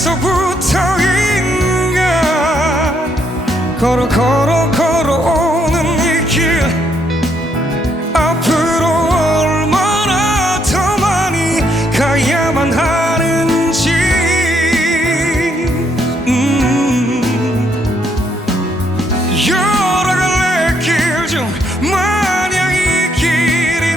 언제서부터인가 걸어 걸어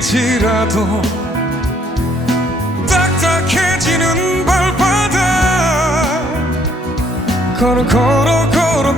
일지라도 딱딱해지는 발바닥. 걸어 걸어 걸어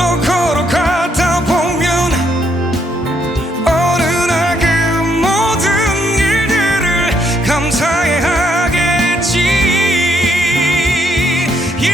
걸어 걸어 가다 보면 어느 날 그 모든 일들을 감사해 하겠지. 이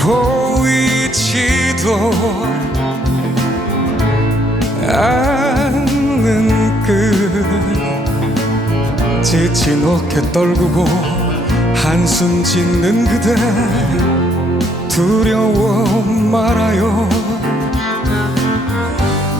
보이지도 않는 끝 지친 어깨 떨구고 한숨 짓는 그대 두려워 말아요.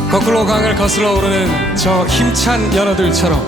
거꾸로 강을 거슬러 오르는 저 힘찬 연어들처럼.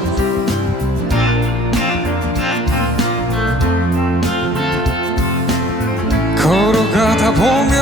걸어가다 보면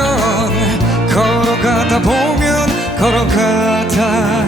걸어가다 보면 걸어가다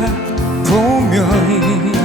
보면